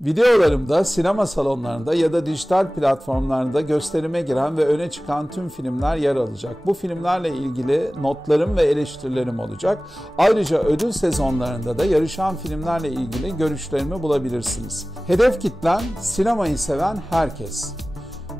Videolarımda sinema salonlarında ya da dijital platformlarında gösterime giren ve öne çıkan tüm filmler yer alacak. Bu filmlerle ilgili notlarım ve eleştirilerim olacak. Ayrıca ödül sezonlarında da yarışan filmlerle ilgili görüşlerimi bulabilirsiniz. Hedef kitlen sinemayı seven herkes.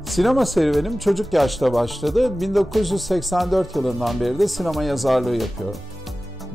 Sinema serüvenim çocuk yaşta başladı. 1984 yılından beri de sinema yazarlığı yapıyorum.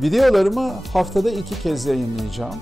Videolarımı haftada iki kez yayınlayacağım.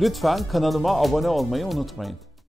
Lütfen kanalıma abone olmayı unutmayın.